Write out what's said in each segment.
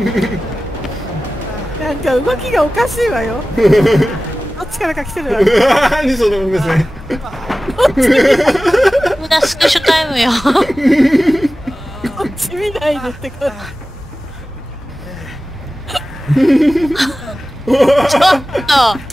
なんか動きがおかしいわよ。どっちからか来てるわよ。何その目線無駄スクショタイムよ。こっち見ないでってこちょっと。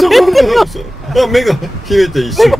そこのそう。あ目が冷えて一瞬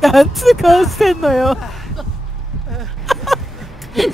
なんつう顔してんのよ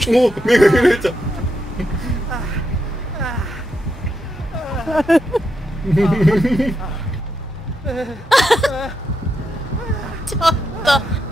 もう目が震えちゃうちょっと。